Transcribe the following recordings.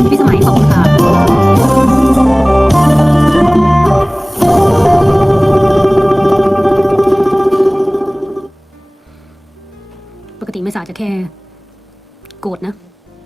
คุณพี่สมัยขอบคุณค่ะปกติไม่สาจะแค่ โกรธนะ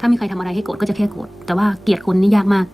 ถ้ามีใครทำอะไรให้โกรธก็จะแค่โกรธแต่ว่าเกลียดคนนี่ยากมาก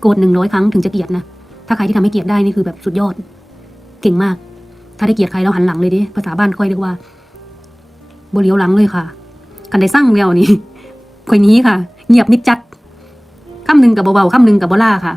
โกรธหนึ่งร้อยครั้งถึงจะเกลียดนะถ้าใครที่ทำให้เกลียดได้นี่คือแบบสุดยอด เก่งมาก ถ้าได้เกลียดใครแล้วหันหลังเลยดิภาษาบ้านค่อยเรียกว่าบเลียวหลังเลยค่ะ กันได้สร้างแล้วนี่ค่อยนี้ค่ะ เงียบนิดจัด คำหนึ่งกับเบาๆคำหนึ่งกับเบล่าค่ะ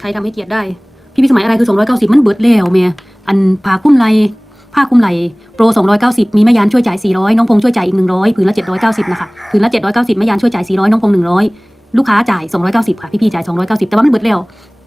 ใครทำให้เกียดได้ พี่พี่สมัยอะไรคือสองร้อยเก้าสิบมันเบิดแล้วเมียอันผ้าคุ้มไหลผ้าคุ้มไหลโปรสองร้อยเก้าสิบมีแม่ยานช่วยจ่ายสี่ร้อยน้องพงช่วยจ่ายอีกหนึ่งร้อยผืนละเจ็ดร้อยเก้าสิบนะคะผืนละเจ็ดร้อยเก้าสิบแม่ยานช่วยจ่ายสี่ร้อยน้องพงษ์หนึ่งร้อยลูกค้าจ่ายสองร้อยเก้าสิบค่ะ พี่พี่จ่ายสองร้อยเก้าสิบแต่ว่ามันเบิดแล้ว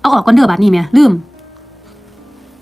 เอาออกก่อนเด้อบาทนี่เมียลืม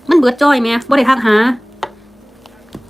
มันเบิดจ้อยเมียบ่ได้ทักหา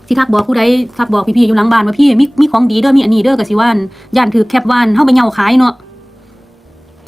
ที่ทักบอกผู้ใดทักบอกพี่ๆอยู่หลังบ้านว่าพี่มีมีของดีเด้อมีอันนี้เด้อกับสิว่านย่านถือแคปวานเฮาไปเหยาขายเนาะ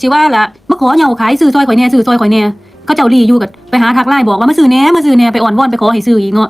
สิว่าล่ะมาขอเหยาขายซื้อซอยข่อยแน่ซื้อซอยข่อยแน่เขาเจ้าลีอยู่กับไปหาทักไล่บอกว่ามาซื้อแหน่มาซื้อแหน่ไปอ่อนวอนไปขอให้ซื้ออีกเนาะ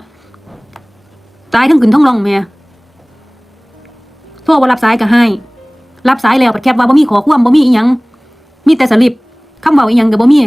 ตายทั้งขึ้นทั้งลงแม่โทรว่ารับสายก็ให้ รับสายแล้วปัดแคปว่าบ่มีขอความบ่มีอีหยังมีแต่สลิปคำเว้าอีหยังก็บ่มี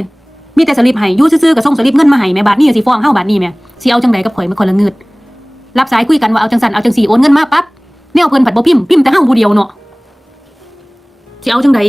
มีแต่สลิปให้ยู่ซื่อๆก็ส่งสลิปเงินมาให้แม่บาทนี้สิฟ้องเฮาบาทนี้แม่สิเอาจังไดกับข่อยมันคนละเงืด รับสายคุยกันว่าเอาจังสันเอาจังสี่โอนเงินมาปั๊บแนวเพิ่นผัดบ่พิมพ์พิมพ์แต่เฮาผู้เดียวเนาะสิเอาจังได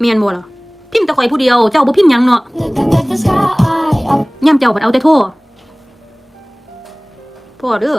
เมียนบ่ล่ะพิมพ์แต่ข่อยผู้เดียวเจ้าบ่พิมพ์หยังเนาะย่ำเจ้าบัดเอาแต่โทษพ่อเด้อ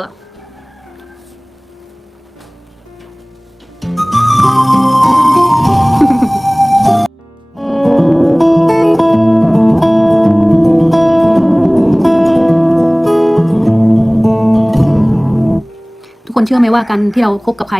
ชื่อไหมว่าการที่เราคบกับใคร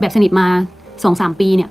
แบบสนิทมาสองสามปีเนี่ย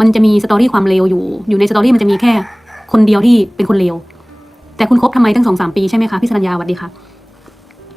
มันจะมีสตอรี่ความเลวอยู่ อยู่ในสตอรี่มันจะมีแค่คนเดียวที่เป็นคนเลวแต่คุณคบทำไมตั้งสองสามปีใช่ไหมคะพี่สัญญาสวัสดีค่ะ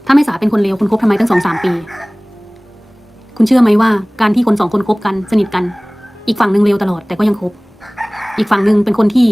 ถ้าไม่สาเป็นคนเลวคุณคบทำไมตั้งสองสามปี คุณเชื่อไหมว่าการที่คนสองคนคบกันสนิทกัน อีกฝั่งหนึ่งเลวตลอดแต่ก็ยังคบ อีกฝั่งหนึ่งเป็นคนที่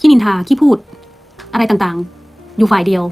ขี้นินทาขี้พูด อะไรต่างๆ อยู่ฝ่ายเดียว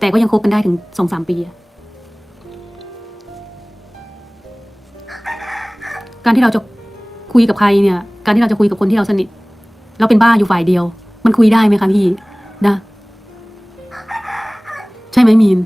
แต่ก็ยังคบกันได้ถึงสองสามปีอะ การที่เราจะคุยกับใครเนี่ย การที่เราจะคุยกับคนที่เราสนิท เราเป็นบ้าอยู่ฝ่ายเดียว มันคุยได้ไหมคะพี่นะใช่ไหมมีน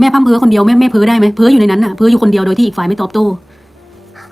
แม่พั่มเพอคนเดียวแม่แม่เพ้อได้ไหมเพ้ออยู่ในนั้นน่ะเพ้ออยู่คนเดียวโดยที่อีกฝ่ายไม่ตอบโต้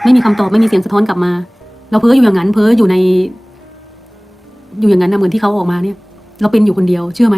ไม่มีคำตอบไม่มีเสียงสะท้อนกลับมา เราเพ้ออยู่อย่างนั้น เพ้ออยู่ใน อยู่อย่างนั้นนะเหมือนที่เขาออกมาเนี่ย เราเป็นอยู่คนเดียว เชื่อไหม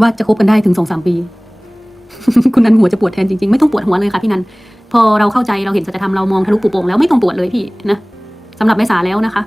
ว่าจะคบกันได้ถึงสองสามปี คุณนันหัวจะปวดแทนจริงๆ ไม่ต้องปวดหัวเลยค่ะพี่นัน พอเราเข้าใจเราเห็นสัจธรรมเรามองทะลุปุโป่งแล้วไม่ต้องปวดเลยพี่นะสำหรับแม่สาแล้วนะคะ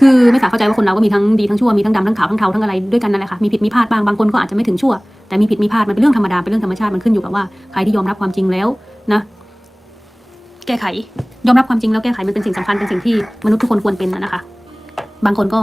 คือแม่สาเข้าใจว่าคนเราก็มีทั้งดีทั้งชั่วมีทั้งดำทั้งขาวทั้งเทาทั้งอะไรด้วยกันนั่นแหละค่ะมีผิดมีพลาดบ้างบางคนก็อาจจะไม่ถึงชั่ว แต่มีผิดมีพลาดมันเป็นเรื่องธรรมดาเป็นเรื่องธรรมชาติมันขึ้นอยู่กับว่าใครที่ยอมรับความจริงแล้วนะแก้ไข ยอมรับความจริงแล้วแก้ไขมันเป็นสิ่งสำคัญเป็นสิ่งที่มนุษย์ทุกคนควรเป็นนะนะคะ บางคนก็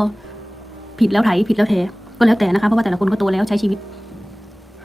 ผิดแล้วไถผิดแล้วแท้ก็แล้วแต่นะคะเพราะว่าแต่ละคนก็โตแล้วใช้ชีวิต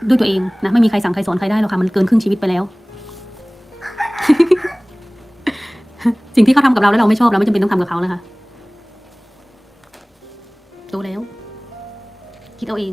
ด้วยตัวเองนะไม่มีใครสั่งใครสอนใครได้หรอกค่ะมันเกินครึ่งชีวิตไปแล้ว สิ่งที่เขาทำกับเราแล้วเราไม่ชอบเราไม่จำเป็นต้องทำกับเขานะคะโตแล้ว คิดเอาเอง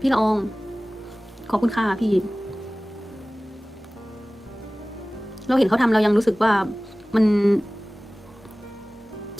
พี่ละอง ขอบคุณค่ะพี่ เราเห็นเขาทำเรายังรู้สึกว่ามัน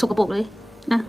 สกปรกเลย นะ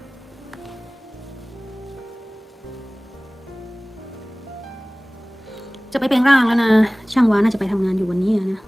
จะไปแปลงร่างแล้วนะ ช่างวาน่าจะไปทำงานอยู่วันนี้นะ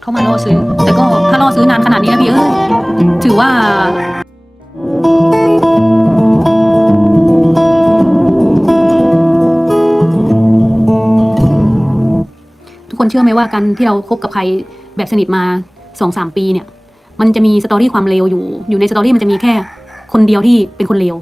เขามาล่อซื้อ แต่ก็ถ้าล่อซื้อนานขนาดนี้นะพี่เอ้ยถือว่าทุกคนเชื่อไหมว่าการที่เราคบกับใครแบบสนิทมาสองสามปีเนี่ย มันจะมีสตอรี่ความเลวอยู่ อยู่ในสตอรี่มันจะมีแค่ คนเดียวที่เป็นคนเลว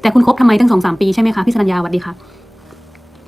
แต่คุณคบทำไมตั้งสองสามปีใช่ไหมคะพี่สัญญาสวัสดีค่ะ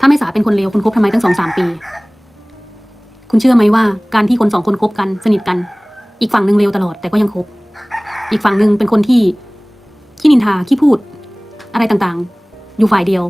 ถ้าไม่สาเป็นคนเลวคุณคบทำไมตั้งสองสามปี คุณเชื่อไหมว่าการที่คนสองคนคบกันสนิทกัน อีกฝั่งหนึ่งเลวตลอดแต่ก็ยังคบ อีกฝั่งหนึ่งเป็นคนที่ขี้นินทาขี้พูด อะไรต่างๆ อยู่ฝ่ายเดียว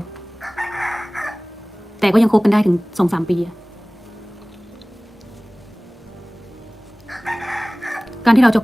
แต่ก็ยังคบกันได้ถึงสองสามปีการที่เราจะ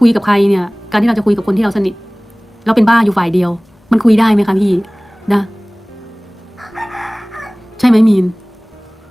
คุยกับใครเนี่ย การที่เราจะคุยกับคนที่เราสนิท เราเป็นบ้าอยู่ฝ่ายเดียว มันคุยได้ไหมคะพี่นะใช่ไหมมีน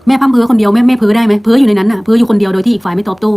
แม่พัมเพอคนเดียวแม่แม่เพ้อได้ไหมเพ้ออยู่ในนั้นน่ะเพ้ออยู่คนเดียวโดยที่อีกฝ่ายไม่ตอบโต้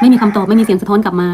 ไม่มีคำตอบไม่มีเสียงสะท้อนกลับมา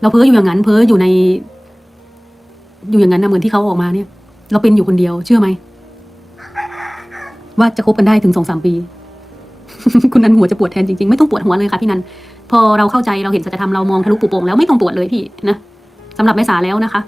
เราเพ้ออยู่อย่างนั้น เพ้ออยู่ใน อยู่อย่างนั้นนะเหมือนที่เขาออกมาเนี่ย เราเป็นอยู่คนเดียว เชื่อไหมว่าจะคบกันได้ถึงสองสามปี คุณนันหัวจะปวดแทนจริงๆ ไม่ต้องปวดหัวเลยค่ะพี่นัน พอเราเข้าใจเราเห็นสัจธรรมเรามองทะลุปุโปร่งแล้วไม่ต้องปวดเลยพี่นะสำหรับแม่สาแล้วนะคะ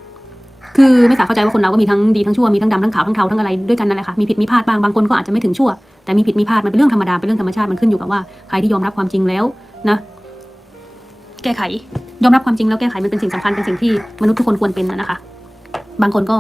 คือแม่สาเข้าใจว่าคนเราก็มีทั้งดีทั้งชั่วมีทั้งดำทั้งขาวทั้งเทาทั้งอะไรด้วยกันนั่นแหละค่ะมีผิดมีพลาดบ้างบางคนก็อาจจะไม่ถึงชั่ว แต่มีผิดมีพลาดมันเป็นเรื่องธรรมดาเป็นเรื่องธรรมชาติมันขึ้นอยู่กับว่าใครที่ยอมรับความจริงแล้วนะแก้ไขยอมรับความจริงแล้วแก้ไขมันเป็นสิ่งสำคัญเป็นสิ่งที่มนุษย์ทุกคนควรเป็นนะคะ บางคนก็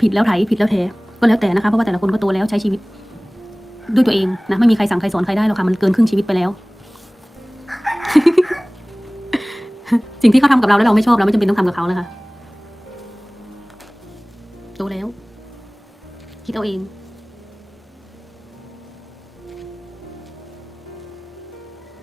ผิดแล้วไถผิดแล้วแท้ก็แล้วแต่นะคะเพราะว่าแต่ละคนก็โตแล้วใช้ชีวิต ด้วยตัวเองนะไม่มีใครสั่งใครสอนใครได้หรอกค่ะมันเกินครึ่งชีวิตไปแล้ว สิ่งที่เขาทำกับเราแล้วเราไม่ชอบเราไม่จำเป็นต้องทำกับเขานะคะ คิดเอาเอง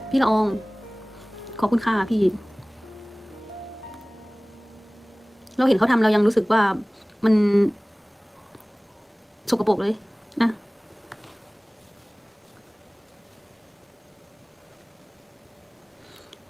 พี่ละออง ขอบคุณค่ะพี่ เราเห็นเขาทำเรายังรู้สึกว่ามันสกปรกเลยนะ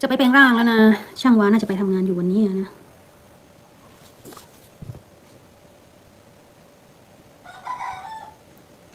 จะไปแปลงร่างแล้วนะ ช่างวาน่าจะไปทำงานอยู่วันนี้นะ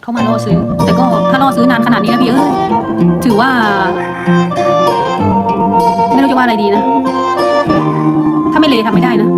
เขามาล่อซื้อ แต่ก็ถ้าล่อซื้อนานขนาดนี้นะพี่เอ้ยถือว่า ไม่รู้จะว่าอะไรดีนะ ถ้าไม่เลยทำไม่ได้นะ